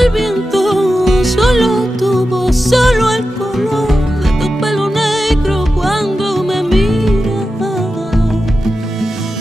el viento, solo tu voz, solo el color de tu pelo negro cuando me miras.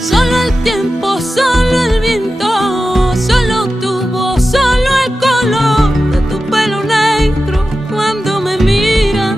Solo el tiempo, solo el viento, solo tu voz, solo el color de tu pelo negro cuando me miras.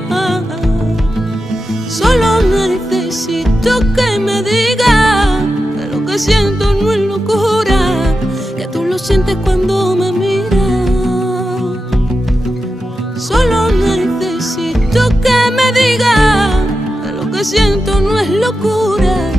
Solo necesito que me digas lo que siento no es sientes cuando me miras. Solo necesito que me digas que lo que siento no es locura,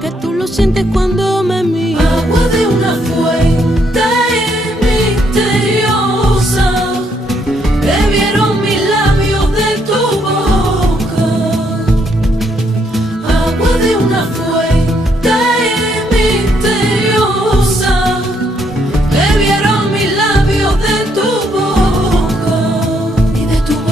que tú lo sientes cuando me miras. Agua de una fuente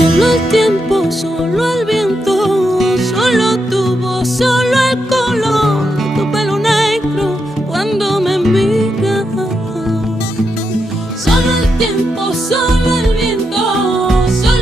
Solo el tiempo, solo el viento, solo tu voz, solo el color de tu pelo negro cuando me miras. Solo el tiempo, solo el viento, solo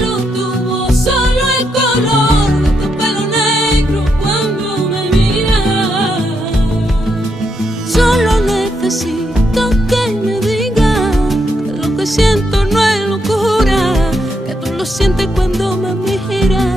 siente cuando me mira.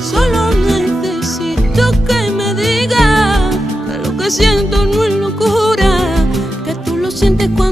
Solo necesito que me diga que lo que siento no es locura, que tú lo sientes cuando